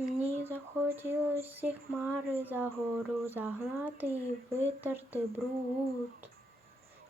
Мені захотілося хмари за гору загнати і витерти бруд.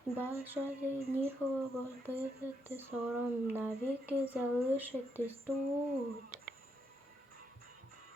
Бажати ніг розбити сором навіки залишитись тут.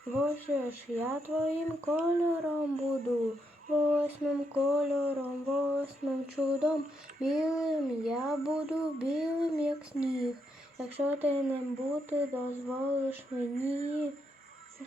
Боже ж, я твоїм кольором буду, восьмим кольором, восьмим чудом, білим я буду білим, як сніг. Якщо ти ним бути дозволиш мені.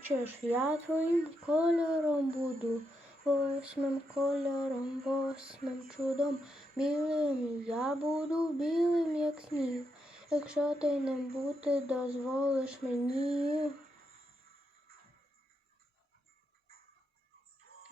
Ж, я твоїм кольором буду, восьмим кольором, восьмим чудом, білим я буду білим, як сніг. Якщо ти ним бути дозволиш мені.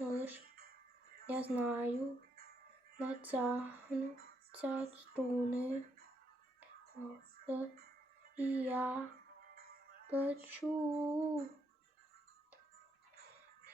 Лиш я знаю, натягну ця струни, і я плачу.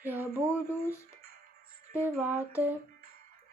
Я буду співати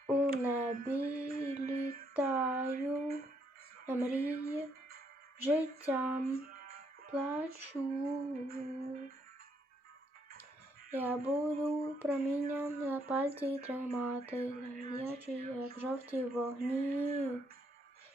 у небі літаю, на мрії життям плачу. Я буду промінням на пальці тримати, гарячі, як жовті вогні,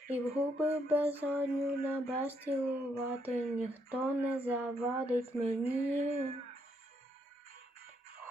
і в губи безодню небес цілувати ніхто не завадить мені.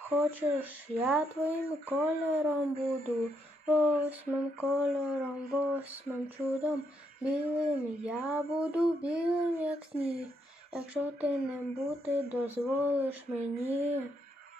Хочеш, я твоїм кольором буду, восьмим кольором, восьмим чудом, білим я буду білим, як сніг, якщо ти ним бути дозволиш мені.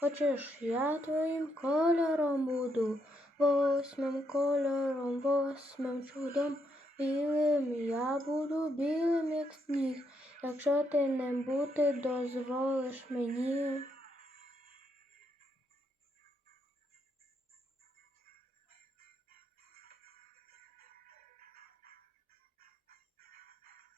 Хочеш, я твоїм кольором буду, восьмим кольором, восьмим чудом, білим я буду білим, як сніг, якщо ти ним бути дозволиш мені.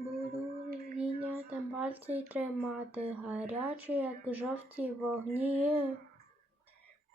Буду зійняти пальці й тримати, гарячі, як жовті вогні.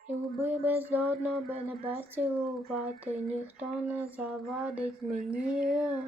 Люби безодно небес цілувати, ніхто не завадить мені.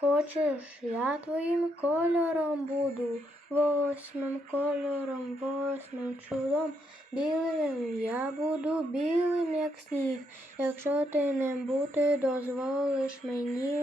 Хочеш, я твоїм кольором буду, восьмим кольором, восьмим чудом, білим я буду білим, як сніг, якщо ти ним бути дозволиш мені.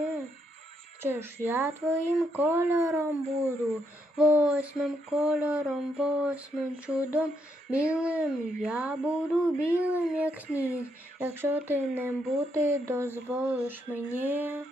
Чи ж я твоїм кольором буду, восьмим кольором, восьмим чудом, білим я буду білим, як сніг, якщо ти ним бути дозволиш мені.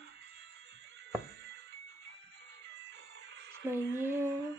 Мені,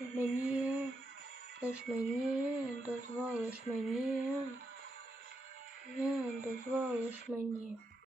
мені, лиш мені, дозволиш мені, не дозволиш мені.